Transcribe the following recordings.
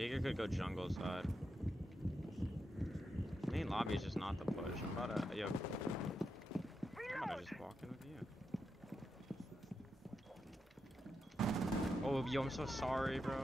Jaeger could go jungle side. Main lobby is just not the push. I'm about to yo. I'm about to just walk in with you. Oh, yo, I'm so sorry, bro.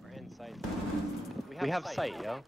We're in sight. We have sight, yo.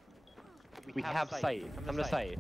We have sight. Come to sight.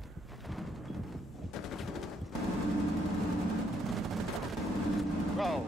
Bro,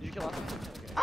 did you kill us?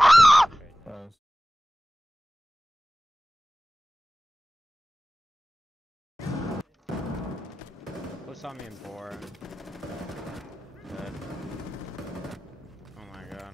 saw me in four? Dead. Oh my god.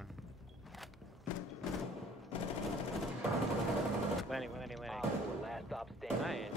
Landing, landing, landing. Ah, Op 4, last stop standing. Nice.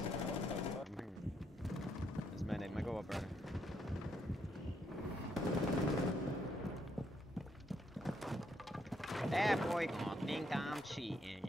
Mm-hmm. This man name might go up, Brandon. That boy gonna think I'm cheating,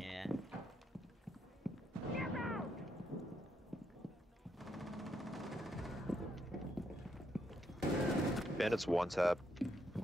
yeah. Bandits one tap.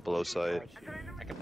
Below sight. I can...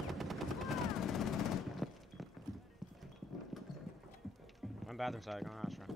One bathroom side, going Astra.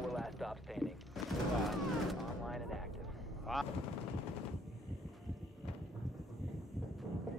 4, last stop standing. Online and active. Wow.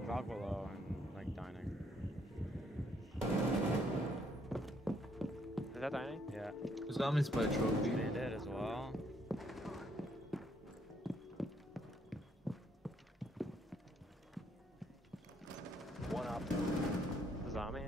Valk below and like dining. Is that dining? Yeah. Zombies by trophy. Bandit as well. One op 4. Zombie?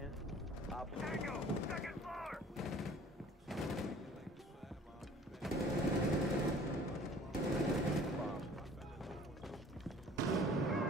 Op 4.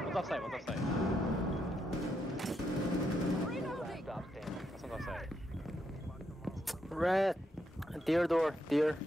One's off site, one's off site. Last stop standing. This one's off site. Red. Deer door. Deer.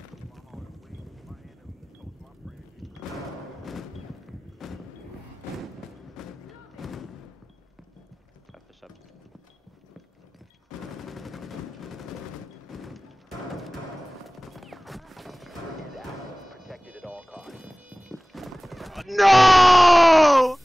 Tap fish up. Is active. Protected at all costs. No!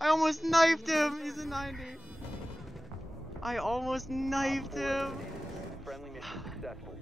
I almost knifed him. He's a 90. I almost knifed him. Friendly mission successful.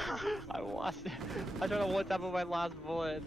I lost it. I tried to one tap with my last bullet.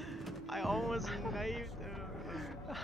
I almost knifed him.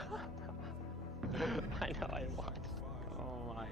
I know I lost. Oh my.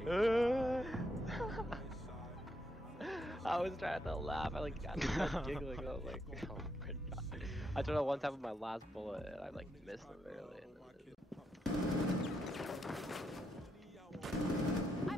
I was trying to laugh. I like got started giggling. I was like, oh my god. I tried to one tap with my last bullet and I like missed him barely. And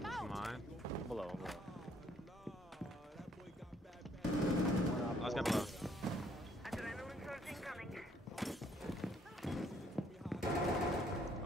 then I'm below, I'm below. Got below.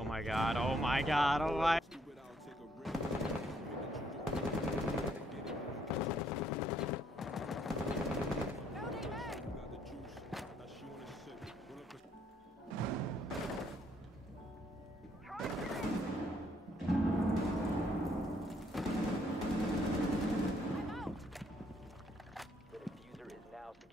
Oh my god, oh my god, oh my.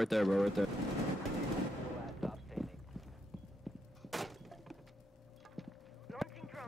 Right there, bro. Right there. Four last stop standing.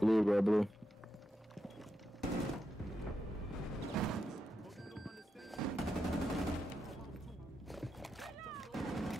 Blue, bro. Blue.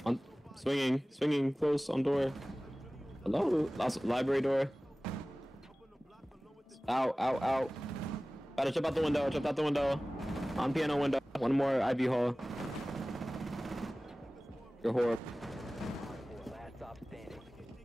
On, swinging, swinging close on door. Hello, last library door. Out, out, out. Gotta jump out the window. Jump out the window. On piano window. One more Ivy Hall. You're horrible. Four last stop.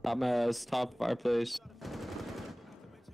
Top mess, top fireplace.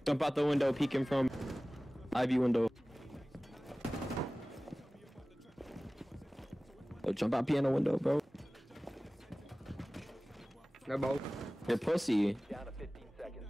Jump out the window, peeking from Ivy window. Oh, jump out piano window, bro. No, bro. You're pussy. Down to 15 seconds.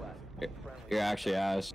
Left. You're, Friendly you're actually ass.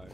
The?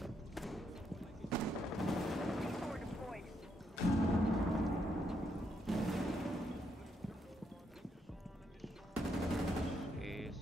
Jeez.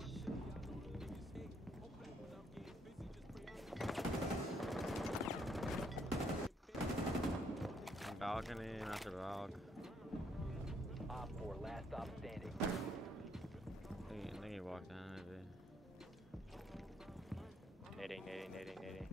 Balcony, master balc. Op 4, last stop standing. I think, I think he walked down maybe. Nading, nading, nading, nading.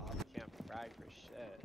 Oh, we can't frag for shit.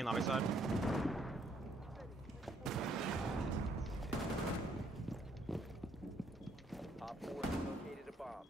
Main lobby side. Op 4 has located a bomb.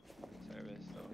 Service though.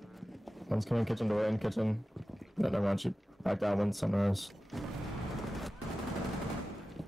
One's coming kitchen door in kitchen. No, never mind. She backed out one somewhere else.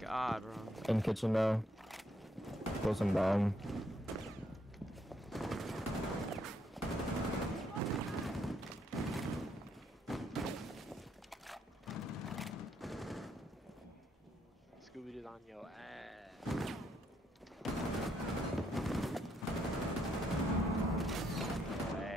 God, bro. In kitchen now. Closing bomb. Scooby Doo's on your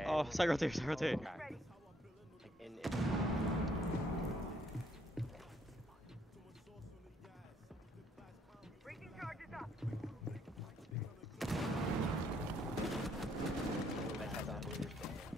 ass. Oh, side rotate, side rotate. Like in, in Last operator standing.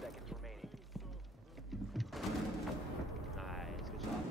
Seconds remaining. nice, good shot.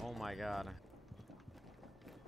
Oh my god.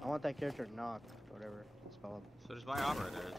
I want that character knocked, whatever it's called. So just buy operators.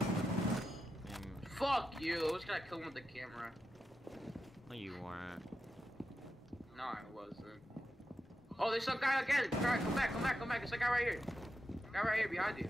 And Fuck you! I was gonna kill him with the camera. no, you weren't. No, I wasn't. Oh, there's some guy again! Guy, come back, come back, come back! There's a guy right here. Guy right here behind you.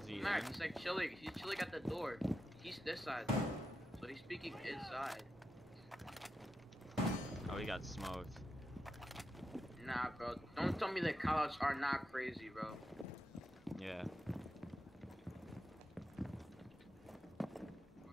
Is he Come back, in? he's like chilling. He's chilling at the door. He's this side. So he's speaking inside. Oh, he got smoked. Nah, bro. Don't tell me that callouts are not crazy, bro. Yeah.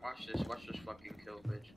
Watch this. Watch this fucking kill, bitch.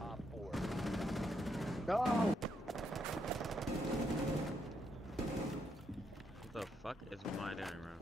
Op 4. No! What the fuck is my doing, bro?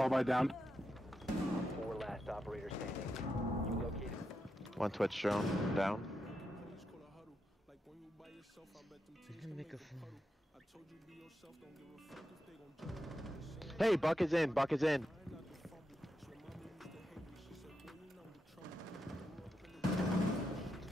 Alibi down. 4, last operator standing. You located. One Twitch drone down. Hey, Buck is in. Buck is in.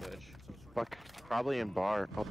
Twitch. Buck probably in bar. Oh.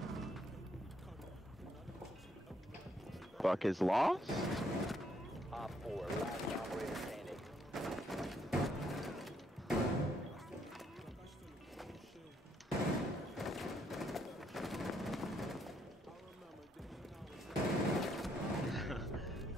Buck is lost. Op 4, last operator standing.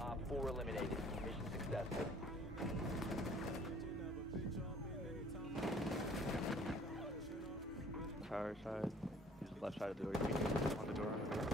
Op 4 eliminated. Mission successful. Power side. Left side of the door. On the door. On the door.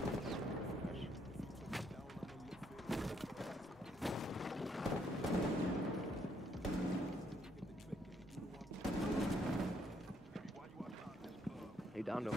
He downed him.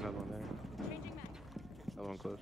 Another one there. Another one close.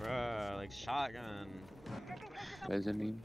Bruh, like shotgun. Mezzanine.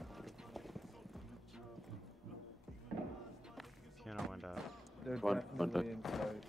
Piano went out. They're One- one definitely inside.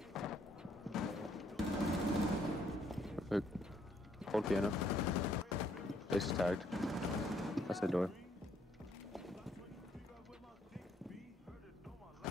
Hold piano. Face is tagged. That's the door.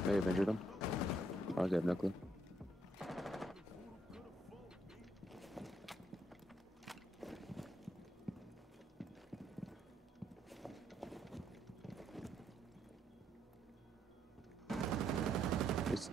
May have injured him. Honestly, I have no clue.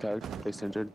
Face tagged, face injured.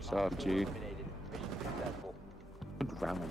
Soft G. Eliminated. Good round.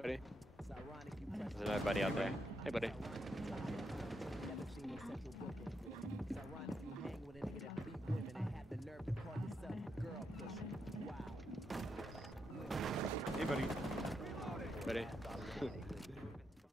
buddy. There's another buddy out there. Hey, buddy.